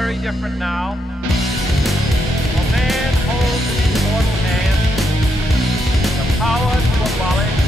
Very different now. A man holds in his mortal hand the power to abolish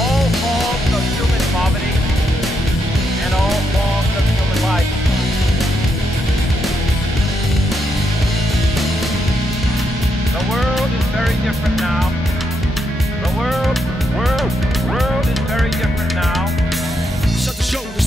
all forms of human poverty and all forms of human life. The world is very different now. The world, world, world is very different now.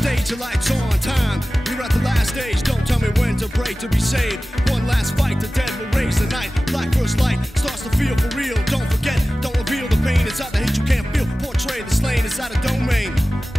Stage, the lights on time. We're at the last stage, don't tell me when to break to be saved. One last fight, the dead will raise the night. Black first light starts to feel for real. Don't forget, don't reveal the pain inside the hate you can't feel. Portray the slain inside a domain.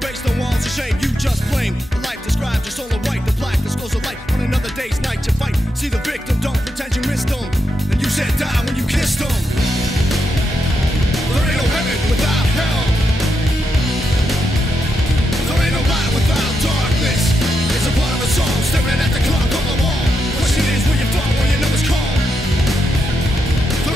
Based on walls of shame, you just blame. The life described just on the right, the black disclose the light. On another day's night, you fight. See the victim, don't pretend you missed them. And you said die when you kissed them.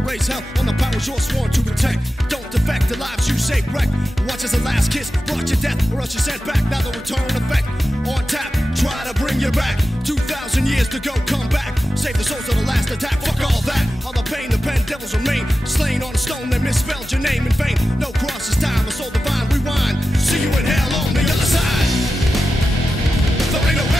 Raise hell on the powers you're sworn to protect. Don't defect the lives you shape wreck. Watch as the last kiss brought your death, or else you're sent back. Now the return effect on tap. Try to bring you back. 2,000 years to go, come back. Save the souls of the last attack. Fuck all that. All the pain, the pen devils remain. Slain on a stone, they misspelled your name in vain. No crosses, time, a soul divine.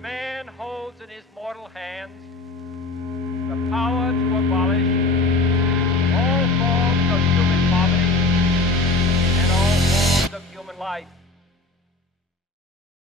man holds in his mortal hands the power to abolish